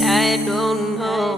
I don't know.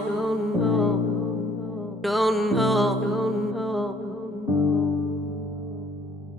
Don't know.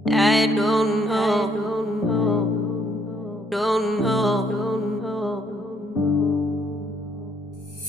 I don't know. Don't know.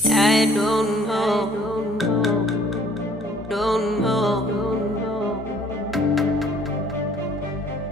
I don't know. Don't know.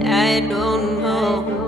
I don't know.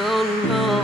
I don't know.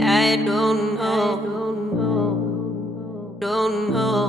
I don't know. Don't know.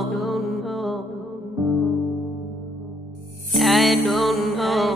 I don't know.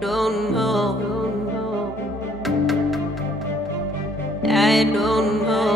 Don't know. I don't know.